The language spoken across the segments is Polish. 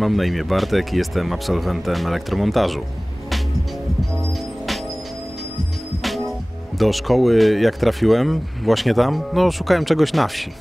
Mam na imię Bartek i jestem absolwentem elektromontażu. Do szkoły jak trafiłem, właśnie tam, no szukałem czegoś na wsi.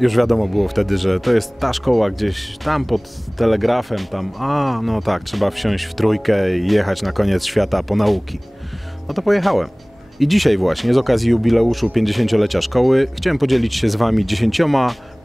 Już wiadomo było wtedy, że to jest ta szkoła gdzieś tam pod telegrafem, tam, a no tak, trzeba wsiąść w trójkę i jechać na koniec świata po nauki. No to pojechałem. I dzisiaj właśnie, z okazji jubileuszu 50-lecia szkoły, chciałem podzielić się z Wami 10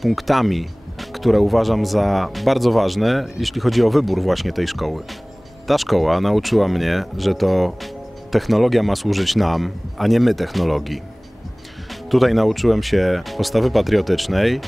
punktami, które uważam za bardzo ważne, jeśli chodzi o wybór właśnie tej szkoły. Ta szkoła nauczyła mnie, że to technologia ma służyć nam, a nie my technologii. Tutaj nauczyłem się postawy patriotycznej,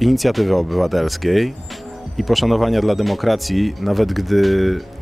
inicjatywy obywatelskiej i poszanowania dla demokracji, nawet gdy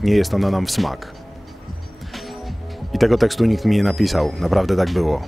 nie jest ona nam w smak. I tego tekstu nikt mi nie napisał, naprawdę tak było.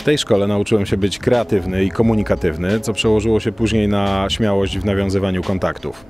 W tej szkole nauczyłem się być kreatywny i komunikatywny, co przełożyło się później na śmiałość w nawiązywaniu kontaktów.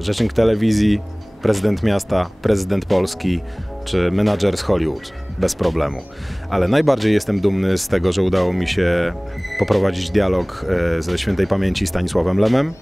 Rzecznik telewizji, prezydent miasta, prezydent Polski czy menadżer z Hollywood. Bez problemu. Ale najbardziej jestem dumny z tego, że udało mi się poprowadzić dialog e, ze świętej pamięci Stanisławem Lemem,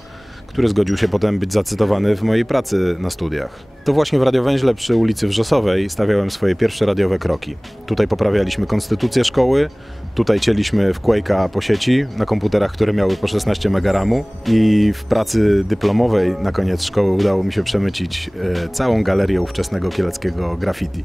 który zgodził się potem być zacytowany w mojej pracy na studiach. To właśnie w Radiowęźle przy ulicy Wrzosowej stawiałem swoje pierwsze radiowe kroki. Tutaj poprawialiśmy konstytucję szkoły, tutaj cieliśmy w Quake'a po sieci na komputerach, które miały po 16 megaramu i w pracy dyplomowej na koniec szkoły udało mi się przemycić e, całą galerię ówczesnego kieleckiego graffiti.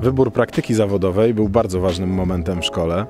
Wybór praktyki zawodowej był bardzo ważnym momentem w szkole.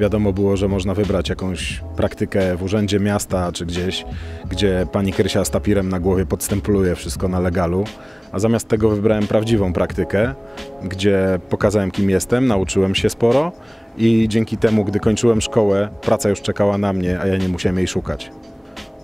Wiadomo było, że można wybrać jakąś praktykę w urzędzie miasta czy gdzieś, gdzie pani Krysia z tapirem na głowie podstempluje wszystko na legalu. A zamiast tego wybrałem prawdziwą praktykę, gdzie pokazałem kim jestem, nauczyłem się sporo i dzięki temu, gdy kończyłem szkołę, praca już czekała na mnie, a ja nie musiałem jej szukać.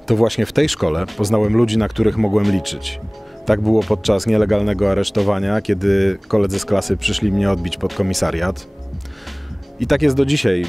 To właśnie w tej szkole poznałem ludzi, na których mogłem liczyć. Tak było podczas nielegalnego aresztowania, kiedy koledzy z klasy przyszli mnie odbić pod komisariat. I tak jest do dzisiaj,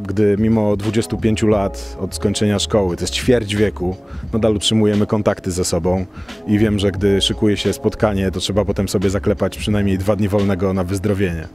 gdy mimo 25 lat od skończenia szkoły, to jest ćwierć wieku, nadal utrzymujemy kontakty ze sobą i wiem, że gdy szykuje się spotkanie, to trzeba potem sobie zaklepać przynajmniej dwa dni wolnego na wyzdrowienie.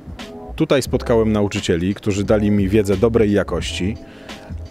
Tutaj spotkałem nauczycieli, którzy dali mi wiedzę dobrej jakości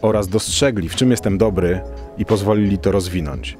oraz dostrzegli, w czym jestem dobry i pozwolili to rozwinąć.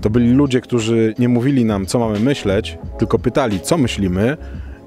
To byli ludzie, którzy nie mówili nam, co mamy myśleć, tylko pytali, co myślimy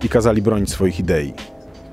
i kazali bronić swoich idei.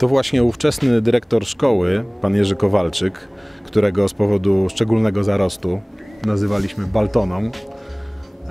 To właśnie ówczesny dyrektor szkoły, pan Jerzy Kowalczyk, którego z powodu szczególnego zarostu nazywaliśmy Baltoną,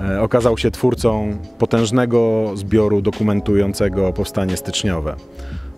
e, okazał się twórcą potężnego zbioru dokumentującego powstanie styczniowe.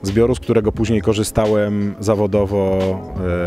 Zbioru, z którego później korzystałem zawodowo,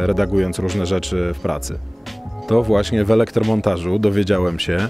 e, redagując różne rzeczy w pracy. To właśnie w elektromontażu dowiedziałem się,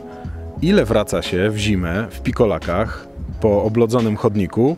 ile wraca się w zimę w pikolakach po oblodzonym chodniku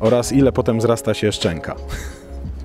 oraz ile potem wzrasta się szczęka.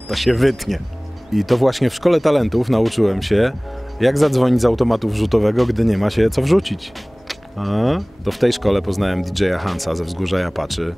To się wytnie. I to właśnie w szkole talentów nauczyłem się, jak zadzwonić z automatu wrzutowego, gdy nie ma się co wrzucić. A? To w tej szkole poznałem DJ-a Hansa ze wzgórza Japaczy.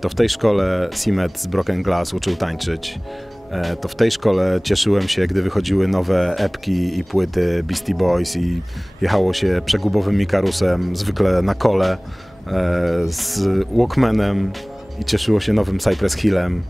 To w tej szkole Simet z Broken Glass uczył tańczyć. E, to w tej szkole cieszyłem się, gdy wychodziły nowe epki i płyty Beastie Boys i jechało się przegubowym karusem, zwykle na kole, e, z Walkmanem i cieszyło się nowym Cypress Hillem.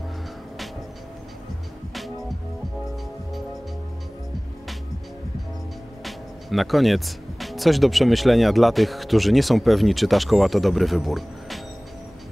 Na koniec coś do przemyślenia dla tych, którzy nie są pewni, czy ta szkoła to dobry wybór.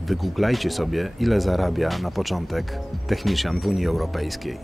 Wygooglajcie sobie, ile zarabia na początek technician w Unii Europejskiej.